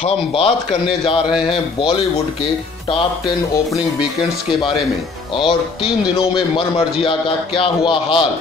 हम बात करने जा रहे हैं बॉलीवुड के टॉप टेन ओपनिंग वीकेंड्स के बारे में। और तीन दिनों में मन मर्जिया का क्या हुआ हाल?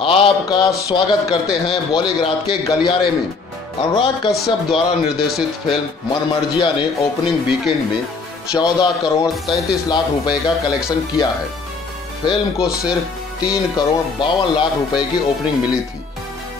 आपका स्वागत करते हैं बॉलीग्राज के गलियारे में। अनुराग कश्यप द्वारा निर्देशित फ़िल्म मन मर्जिया ने ओपनिंग वीकेंड में 14 करोड़ 33 लाख रुपए का कलेक्शन किया है। फ़िल्म को सिर्फ़ तीन करोड़ बावन लाख रुपए की ओपनिंग मिली थी।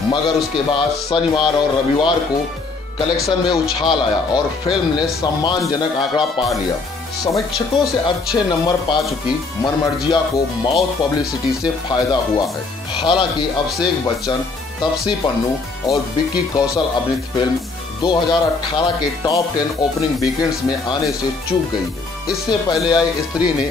मगर उसके बाद शनिवार और रविवार को कलेक्शन में उछाल आया और फ़िल्म ने सम्मानजनक आंकड़ा पा लिया। समीक्षकों से अच्छे नंबर पा चुकी मनमर्जिया को माउथ पब्लिसिटी से फ़ायदा हुआ है। हालाँकि अभिषेक बच्चन, तपसी पन्नू और विक्की कौशल अभिनीत फ़िल्म 2018 के टॉप 10 ओपनिंग वीकेंड्स में आने से चूक गई है। इससे पहले आई स्त्री ने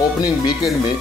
ओपनिंग वीकेंड में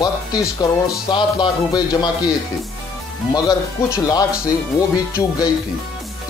32 करोड़ 7 लाख रुपए जमा किए थे, मगर कुछ लाख से वो भी चूक गई थी।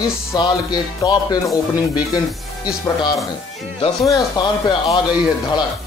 इस साल के टॉप टेन ओपनिंग वीकेंड इस प्रकार हैं। दसवें स्थान पर आ गई है धड़क,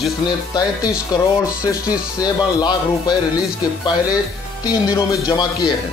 जिसने 33 करोड़ 67 लाख रुपए रिलीज़ के पहले तीन दिनों में जमा किए हैं।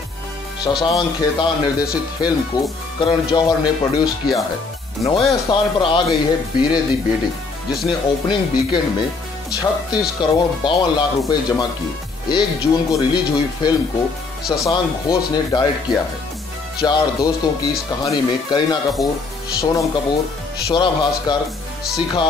शशांक खेतान निर्देशित फ़िल्म को करण जौहर ने प्रोड्यूस किया है। नवे स्थान पर आ गई है बीरे दी बेटी, जिसने ओपनिंग वीकेंड में 36 करोड़ बावन लाख रुपए जमा किए। एक जून को रिलीज़ हुई फ़िल्म को शशांक घोष ने डायरेक्ट किया है। चार दोस्तों की इस कहानी में करीना कपूर, सोनम कपूर स्वरा भास्कर, शिखा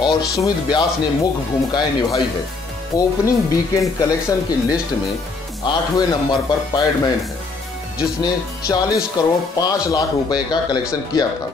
और सुमित व्यास ने मुख्य भूमिकाएँ निभाई है। ओपनिंग वीकेंड कलेक्शन की लिस्ट में आठवें नंबर पर पैडमैन है, जिसने 40 करोड़ 5 लाख रुपए का कलेक्शन किया था।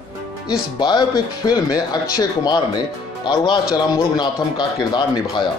इस बायोपिक फ़िल्म में अक्षय कुमार ने अरुणाचलम मुरुगनाथम का किरदार निभाया,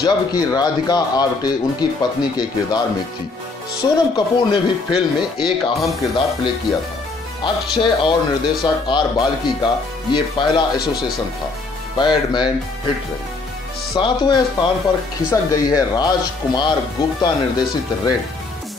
जबकि राधिका आप्टे उनकी पत्नी के किरदार में थी। सोनम कपूर ने भी फ़िल्म में एक अहम किरदार प्ले किया था। अक्षय और निर्देशक आर बाल्की का ये पहला एसोसिएशन था। पैडमैन हिट रही। सातवें स्थान पर खिसक गई है राजकुमार गुप्ता निर्देशित रेड,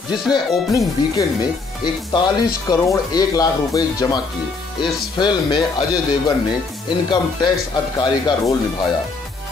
जिसने ओपनिंग वीकेंड में इकतालीस करोड़ एक लाख रुपए जमा किए। इस फ़िल्म में अजय देवगन ने इनकम टैक्स अधिकारी का रोल निभाया।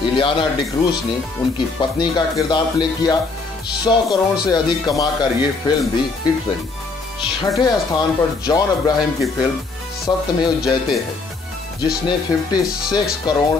इलियाना डिक्रूस ने उनकी पत्नी का किरदार प्ले किया। 100 करोड़ से अधिक कमाकर ये फ़िल्म भी हिट रही। छठे स्थान पर जॉन अब्राहिम की फ़िल्म सत्यमेव जयते है, जिसने 56 करोड़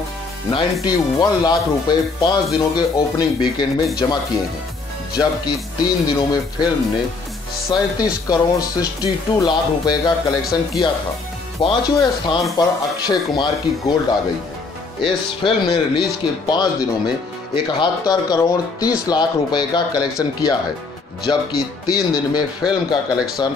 91 लाख रुपए पाँच दिनों के ओपनिंग वीकेंड में जमा किए हैं, जबकि तीन दिनों में फ़िल्म ने सैतीस करोड़ 62 लाख रुपए का कलेक्शन किया था। पाँचवें स्थान पर अक्षय कुमार की गोल्ड आ गई है। इस फ़िल्म ने रिलीज़ के पाँच दिनों में इकहत्तर करोड़ तीस लाख रुपए का कलेक्शन किया है, जबकि तीन दिन में फ़िल्म का कलेक्शन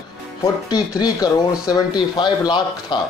43 करोड़ 75 लाख था।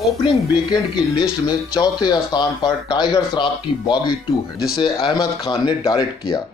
ओपनिंग वीकेंड की लिस्ट में चौथे स्थान पर टाइगर श्राफ की बॉगी टू है, जिसे अहमद खान ने डायरेक्ट किया।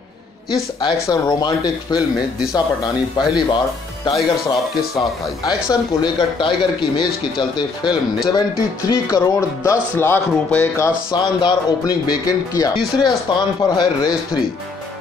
इस एक्शन रोमांटिक फ़िल्म में दिशा पटानी पहली बार टाइगर श्रॉफ के साथ आई। एक्शन को लेकर टाइगर की इमेज के चलते फ़िल्म ने 73 करोड़ 10 लाख रुपए का शानदार ओपनिंग वीकेंड किया। तीसरे स्थान पर है रेस थ्री,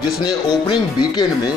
जिसने ओपनिंग वीकेंड में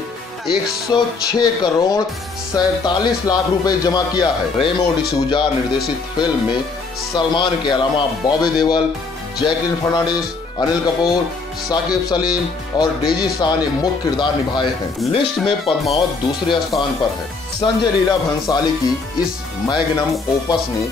106 करोड़ सैतालीस लाख रुपए जमा किया है। रेमो डिसूजा निर्देशित फ़िल्म में सलमान के अलावा बॉबी देवल जैकलिन फर्नांडिस अनिल कपूर, साकिब सलीम और डेजी शाह ने मुख्य किरदार निभाए हैं। लिस्ट में पद्मावत दूसरे स्थान पर है। संजय लीला भंसाली की इस मैग्नम ओपस ने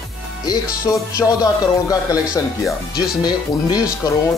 114 करोड़ का कलेक्शन किया, जिसमें 19 करोड़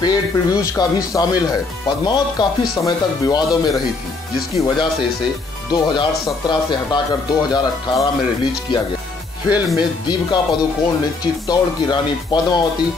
पेड प्रिव्यूज का भी शामिल है। पद्मावत काफ़ी समय तक विवादों में रही थी, जिसकी वजह से इसे 2017 से हटाकर 2018 में रिलीज़ किया गया। फ़िल्म में दीपिका पदुकोण ने चित्तौड़ की रानी पद्मावती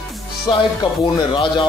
शाहिद कपूर ने राजा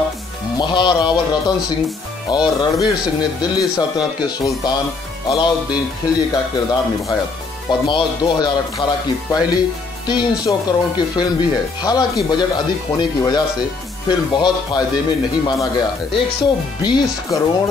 महारावल रतन सिंह और रणवीर सिंह ने दिल्ली सल्तनत के सुल्तान अलाउद्दीन खिलजी का किरदार निभाया। था पद्मावत 2018 की पहली 300 करोड़ की फ़िल्म भी है। हालाँकि बजट अधिक होने की वजह से फ़िल्म बहुत फ़ायदे में नहीं माना गया है। 120 करोड़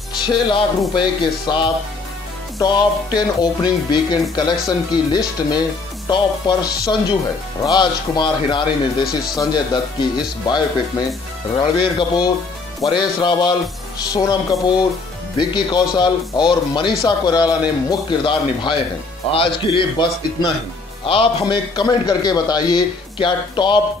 6 लाख रुपए के साथ टॉप 10 ओपनिंग वीकेंड कलेक्शन की लिस्ट में टॉप पर संजू है। राजकुमार हिनारी निर्देशित संजय दत्त की इस बायोपिक में रणवीर कपूर, परेश रावल, सोनम कपूर, विक्की कौशल और मनीषा कोराला ने मुख्य किरदार निभाए हैं। आज के लिए बस इतना ही। आप हमें कमेंट करके बताइए, क्या top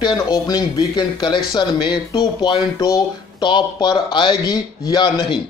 ten opening weekend collection में 2.0 टॉप पर आएगी या नहीं?